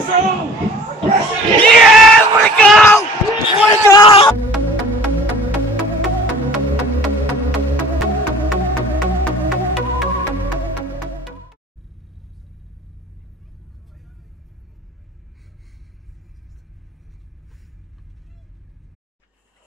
Yeah! Goal! What a goal!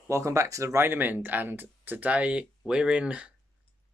Welcome back to the Rainham End, and today we're in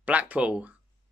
Blackpool,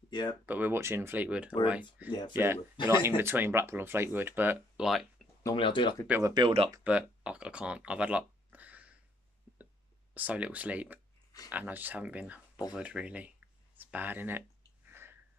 Yeah, but we're watching Fleetwood we're away. yeah, Yeah, Fleetwood. we're like in between Blackpool and Fleetwood, but like normally I'll do like a bit of a build up, but I, I can't. I've had like so little sleep, and I just haven't been bothered really. It's bad, in it?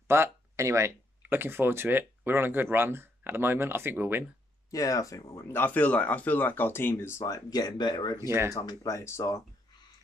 But anyway, looking forward to it. We're on a good run at the moment. I think we'll win. Yeah, I think we'll win. I feel like I feel like our team is like getting better every Yeah. single time we play. So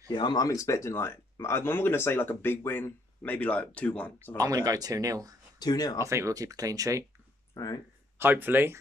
yeah, I'm I'm expecting like I'm I'm gonna say like a big win, maybe like two one. I'm going to go 2 0. two 0 I think we'll keep a clean sheet, All right. hopefully,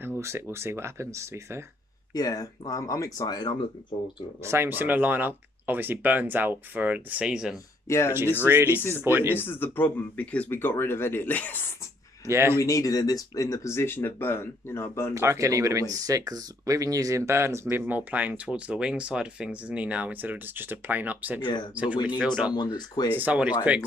and we'll see. We'll see what happens. To be fair, Yeah, I'm I'm excited. I'm looking forward to it. same similar lineup. Obviously, Byrne's out for the season. Yeah, which and is this really this is the, disappointing. this is the problem because we got rid of Elliott List. Yeah, who we needed in this in the position of Byrne. You know, Byrne's. I I reckon he would have been wing. sick because we've been using Byrne's been more playing towards the wing side of things, isn't he now? Instead of just just a plain up central Yeah, but central we need midfielder. someone that's quick. So someone who's like- quick,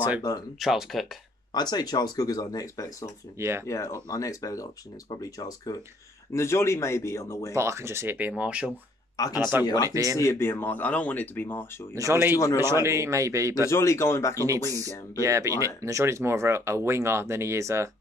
like so- Byrne. Charles Cook. I'd say Charles Cook is our next best option. Yeah. Yeah, our next best option is probably Charles Cook. Ndjoli maybe on the wing. But I can just see it being Marshall. I can I see it. I can being- see it being Marshall. I don't want it to be Marshall. You? Ndjoli. Ndjoli maybe, but Ndjoli going back on the wing again. yeah, but you like, need, Ndjoli's more of a, a winger than he is a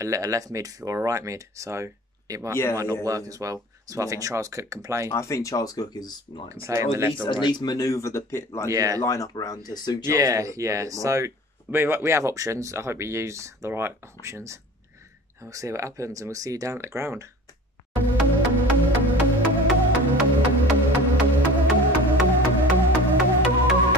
a, a left mid or a right mid, so it might, it might not yeah, work yeah. as well. So I think Charles Cook can play. I think Charles Cook is like Can play on the at left least at right. least maneuver the pit like Yeah. yeah. line up around to suit Charles yeah, yeah. So we we have options. I hope we use the right options, and we'll see what happens. And we'll see you down at the ground.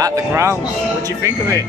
At the ground, what do you think of it?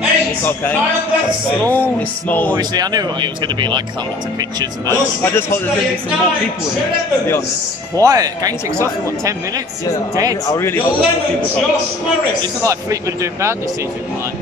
It's okay. Small, It's small. Obviously, I knew it was going to be like cut to pictures and that. I just hope there's going to be some more people in it, to be honest. Quiet. Game kicks off in what ten minutes? Yeah, It's dead. I, I really hope there's more people come. It's not like Fleetwood are doing bad this season. Like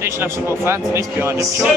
they should have some more fans than this behind them. Surely.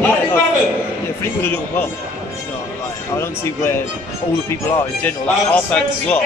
Yeah, Fleetwood are doing well. You know, like, I don't see where all the people are in general, like our fans as well.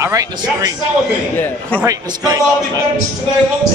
I rate the screen. Yeah. I rate the screen.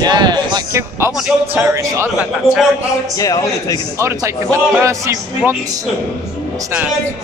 Yeah, like give, I wanted the terrace. I'd have had that terrace. Yeah, I would have taken it. I would have taken the Percy Ronson stand.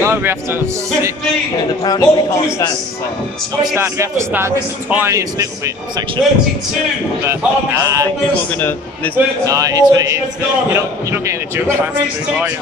No, we have to sit. And apparently we can't stand. So. Not stand. We have to stand in the tiniest little bit section. But nah, people are going to listen. nah, it's what it is. You're not, you're not getting the Duke fans move, are you?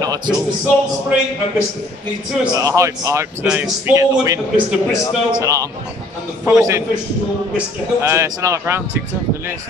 Not at all. Salisbury and Mr. The two But I hope, I hope today we Mr. get the win. Mr. Bristow, So I'm and the fourth promising. official, Mr. Hilton. Uh, it's another ground ticked off the list.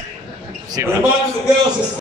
See what happens.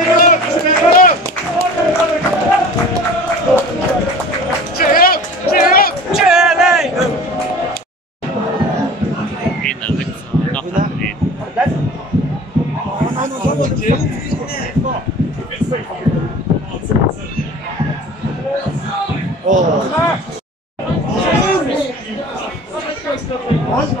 Oh no!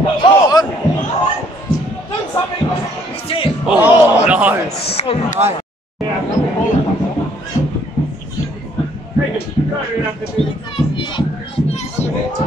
Oh,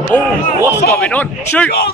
oh, what's going on? Shoot! Oh,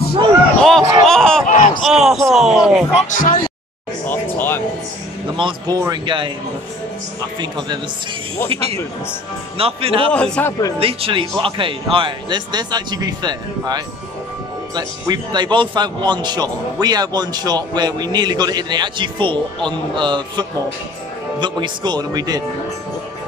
oh, oh! Time. The most boring game I think I've ever seen. What happened? Nothing What happened. has happened? Literally. Okay. All right. Let's let's actually be fair. All right. Like we, they both had one shot. We had one shot where we nearly got it in. and They actually thought on uh, football that we scored, and we didn't.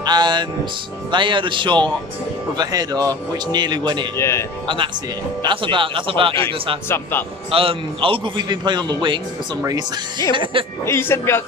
And they had a shot with a header which nearly went in. Yeah. And that's it. That's about that's about it. That's happened. Summed up. Um, Ogilvie's been playing on the wing for some reason. Yeah, he said me out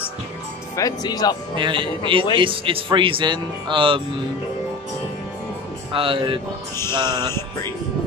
defence. He's up. Yeah, it, it, it's it's freezing. Um, uh, uh,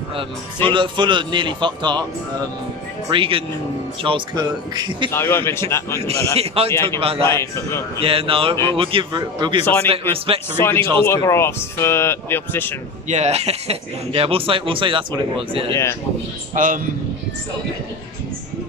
um, Fuller, Fuller nearly fucked up. Um, Regan, Charles Cook. No, we won't mention that. Won't about that. Yeah, I won't talk about that. playing, yeah, no, we'll, we'll give we'll give Signing, respect, respect to Regan, signing Charles Cook. autographs for the opposition. Yeah, yeah, we'll say we'll say that's what it was. Yeah. Yeah, Um.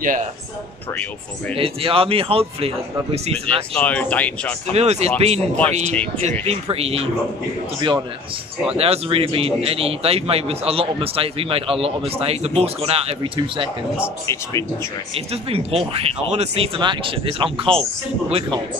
Yeah. pretty awful, really. It, yeah, I mean, hopefully uh, we see some There's action. no danger. To be honest, it's been pretty. teams, It's really. been pretty even. To be honest, like there hasn't really been any. They've made a lot of mistakes. We made a lot of mistakes. The ball's gone out every two seconds. It's been true. It's just been boring. I want to see some action. It's, I'm cold. We're cold.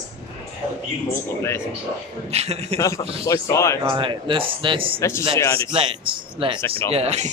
Both sides. Right, let's let's Let's just see how let's this let's let's second half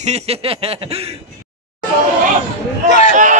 yeah.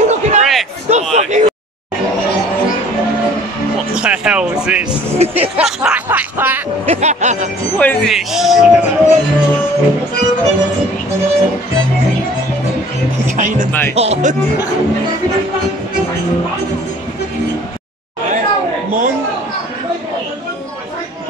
Ref! like- What the hell is this? what is this? Kind of mate, Come on.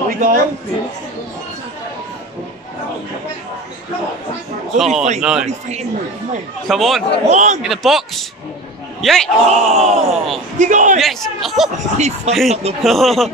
We go. Oh, no. come on. Come on. In the box. Yeah. Oh. You got it. Yes. He fucked up the ball.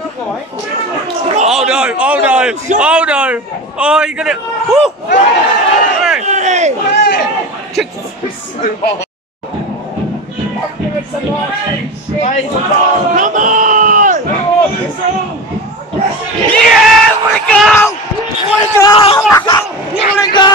oh no. Oh no. Oh no. Oh, you got it. Woo. Come on! Yeah, we go. We go. We go.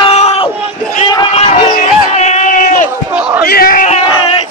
Yes.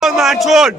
Oh man, Tron.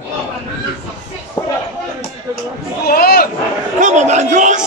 Come on, man, John! Shoot!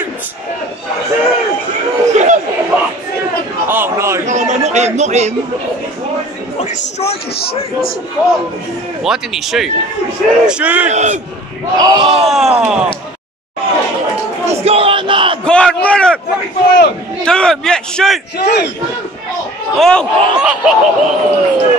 Shoot! Oh no. No, no, not him, not him. Why didn't he shoot? Shoot! Oh! Let's go right now! Go on, run it! Do him, yeah, shoot! Shoot! Oh!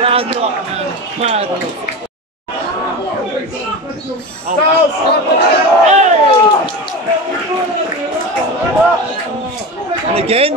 Mad luck, oh, man. Mad luck. And again,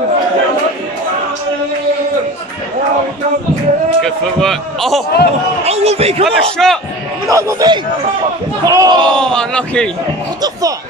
Good footwork. Oh! oh, Wolfie, come Another on! shot! Come on, Wolfie! Oh, unlucky. What the fuck?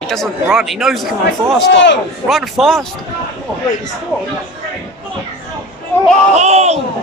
He doesn't run, he knows he can run faster. Run fast! Oh!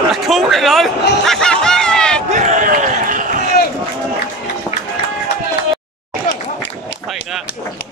I called it though! Take that.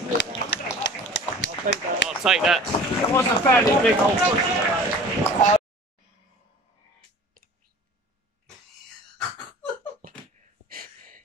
I'll take that. It wasn't fairly big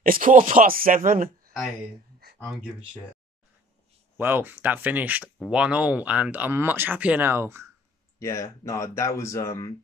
It's quarter past seven. Hey, I don't give a shit. Well, that finished one all, and I'm much happier now. Yeah, no, that was um.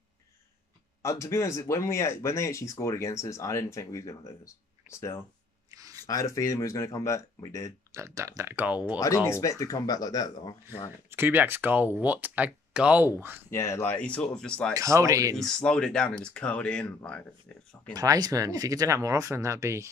Uh, to be honest, when we when they actually scored against us, I didn't think we was gonna lose. Still, I had a feeling we was gonna come back. We did. That that, that goal, what a I didn't expect to come back like that though. Like, Kubiak's goal, what a goal. yeah, like he sort of just like Curled slowed it in. He slowed it down and just curled it in. Like, it fucking. Placement, if you could do that more often, that'd be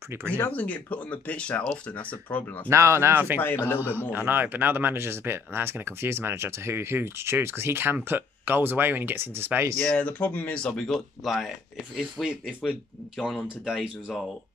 pretty He brilliant. doesn't get put on the pitch that often. That's the problem. I think. No, I no, I we should think play him a little bit more. I know, but now the manager's a bit. That's going to confuse the manager to who who to choose because he can put goals away when he gets into space. Yeah, the problem is though we got like if if we if we're going on today's result,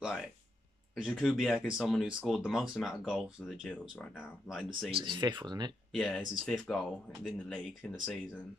like Jakubiak is someone who scored the most amount of goals for the Gills right now, like in the season. was his fifth, wasn't it? Yeah, it's his fifth goal in the league in the season.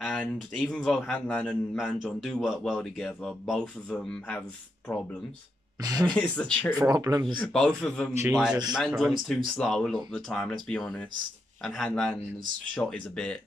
And even though Hanlan and Mandron do work well together, both of them have problems. it's the truth. Problems. Both of them, like Jesus Mandron's Christ. too slow a lot of the time. Let's be honest, and Hanlan's shot is a bit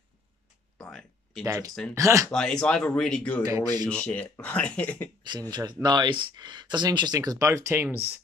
like interesting. like it's either really good Dead or really shot. shit. Like It's interesting. No, it's such interesting because both teams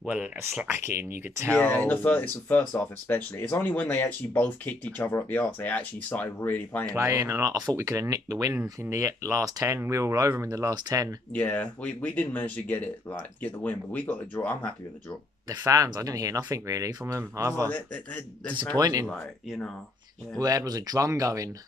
were slacking. You could tell. yeah, in the first, it's the first half especially. It's only when they actually both kicked each other up the arse they actually started really playing. playing, well. and I I thought we could have nicked the win in the last ten. We were all over them in the last ten. Yeah, we we didn't manage to get it like get the win, but we got a draw. I'm happy with the draw. The fans, I didn't hear nothing really from them No, either. they're- they're- they're- they're Disappointing. Like, you know. Yeah. All they had was a drum going.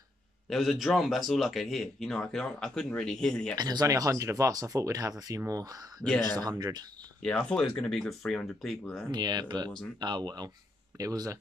There was a drum. That's all I could hear. You know, I could I couldn't really hear the. And actual there was only hundred of us. I thought we'd have a few more. Yeah. just hundred. Yeah, I thought it was going to be a good 300 people there. Yeah, it but- wasn't. Oh well, it was a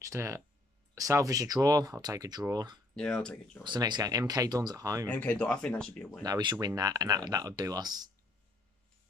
just a salvage a draw. I'll take a draw. Yeah, I'll take a draw. What's the next game? MK Dons at home. MK Dot. I think that should be a win. No, we should win that, and Yeah. that that'll do us.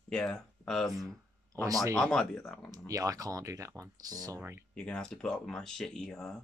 Yeah. Um. I might. I might be at that one. yeah, I can't do that one. Yeah. Sorry. You're gonna have to put up with my shitty. Uh,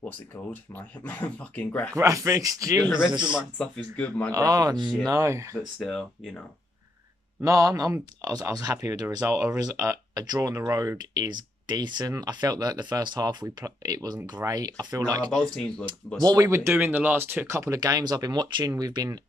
what's it called? My my fucking graphics. Graphics, the rest of my stuff is good. My Oh graphics is shit, no, But still, you know. no, I'm, I'm I was I was happy with the result. A, res, a, a draw on the road is decent. I felt that the first half we pl- it wasn't great. I feel No, like both teams were. were what we were sloppy. doing the last two couple of games I've been watching, we've been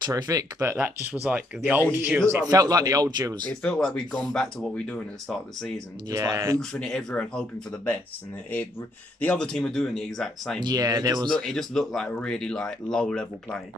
terrific. But that just was like the Yeah, old it- it Jules. It, like we felt like the old Jules. It felt like we'd gone back to what we were doing at the start of the season, just Yeah. like hoofing it everywhere and hoping for the best. And it, it the other team were doing the exact same. Yeah, it there just was- Looked, it just looked like really like low level play.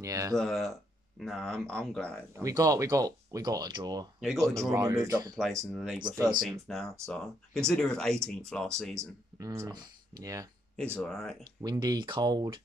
Yeah, But no, I'm I'm glad. I'm we got we got we got a draw. Yeah, we got a draw and we moved up a place in the league. We're It's decent. 13th now, so considering we were 18th last season, Mm, so yeah, it's all right. windy, cold.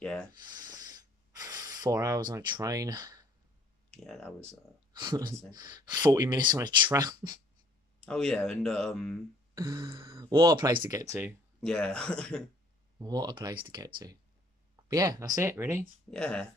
Yeah, Four hours on a train. yeah, that was. Uh. Forty minutes on a tram. oh yeah, and um, what a place to get to. yeah, What a place to get to. But yeah, that's it really. yeah.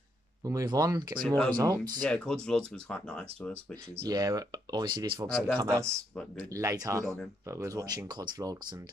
We'll move on, get some more Um, results. Yeah, Cod's vlogs was quite nice to us, which is uh, Yeah, obviously this vlog's that, gonna that, come out good. later. Good on him. But we was Right. watching COD's vlogs and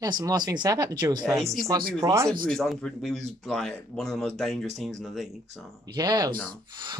yeah, some nice things to say about the Jules Yeah, fans. he, quite we, was- surprised. he said we was, unpre- we was like one of the most dangerous teams in the league. So yeah, it you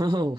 know.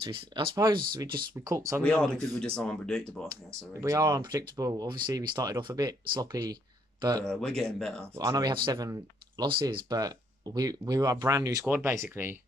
To be f- I suppose we just we caught something. we are because we're just so unpredictable. I think that's the we are unpredictable. Obviously, we started off a bit sloppy, but Uh, we're getting better. I know we have seven losses, but we we were a brand new squad basically.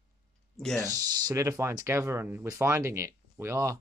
Yeah, solidifying together and we're finding it. We are.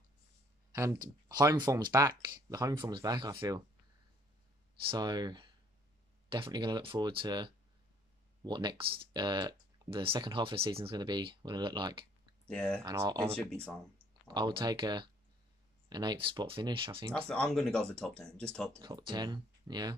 And home form's back. The home form's back, I feel. So definitely gonna look forward to what next uh the second half of the season is gonna be gonna look like. yeah. And I'll- it I'll- should be fun. I will take a an eighth spot finish, I think. I th- I'm gonna go for top ten. Just top ten. Top ten. Yeah.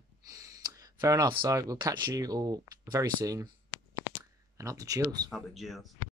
Fair enough. So we'll catch you all very soon. And up the chills. Up the Gills?